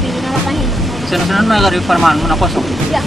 di nalakahin. Sunod-sunod na gari parmahan mo na kosong. Ya.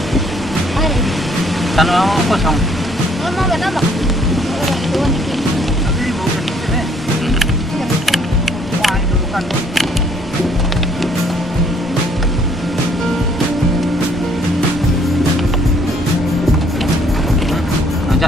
Ano? Tanong ako kosong. Ano mga ganaba?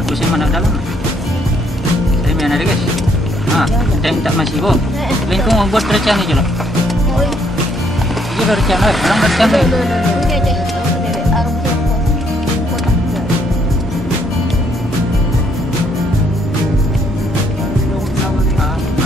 Ko siya manag dalam. Saya may nari guys. Ah, tayo tak masibo. Lain ko buat rencana aja.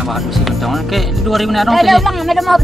Bahat mesti betul. Kayak 2000 na Eh, dong. ada ulang, ada mau.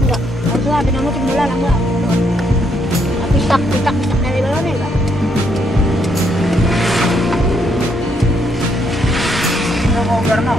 Enggak. Ada nama dari enggak? karena.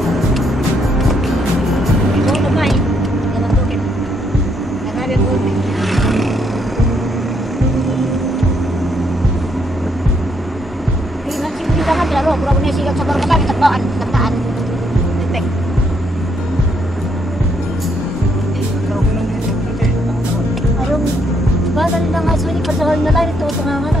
Bahasa di tengah sini persoalan yang lain itu tengah mana?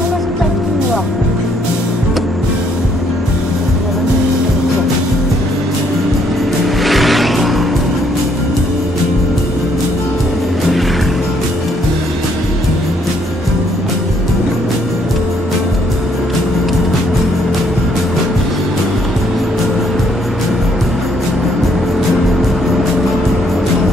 Kalau sudah uang. Mereka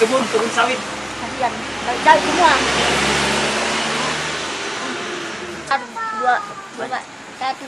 ini. Tiga sawit. Kasihan. Balik semua. Satu, dua, dua, satu,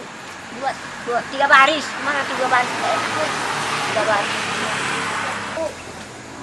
dua, dua, tiga baris. Mana tiga baris? Eh, Tiga baris.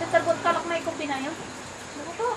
Terbot kalak may kopi na yun. Ano to?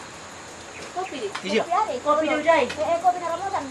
Kopi. Iya. Kopi daw day. Eh, kopi na ramutan.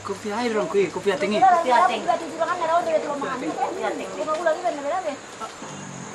Kopi air dong, kuy. Kopi ating Kopi ating. Kopi ating. Kopi ating. Kopi ating. Kopi ating. Lima bulan juga na berapa?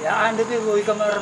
Ya, anda tuh boy kamar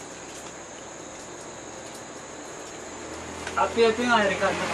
Api-api nga Ricardo.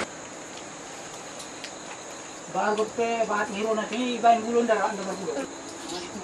Bagot pe, bahat ngiro na kini ibain gulon dara anda bergulo. Mga litu.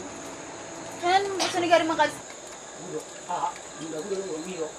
Kan gusto ni gari makal. Gulo. Ah, gulo gulo ngiro.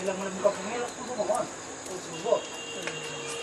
Bilang mo buka pumila, tubo mo on. Tubo.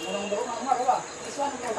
Orang baru ngamar ba? Isuan ko.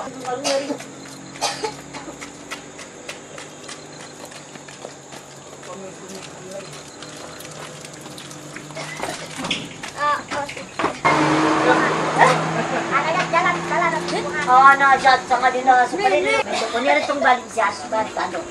Oh, no, jat sa kanila sa kanila. Kunya rin itong balik siya sa balik ano.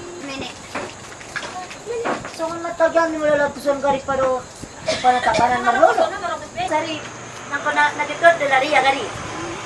So, kung matagyan mo lalatusan ka rin pero panatakanan marlolo. Sari, nang ko na.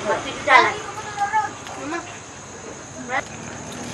Magpidalan.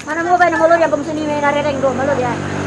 Mana mo ba na malo ya bang sini may do malo ya.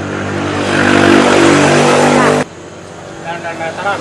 Dan dan dan taran.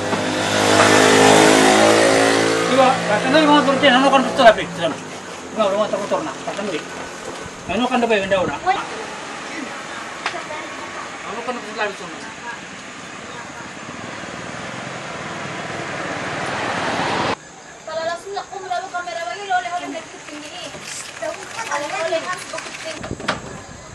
Iba, kata na yung mga turtiyan, ano kan betul tapi? Sana. Nga, rumah termotor na, kata na Ano kan dapat yung daw na? Ano kan betul lagi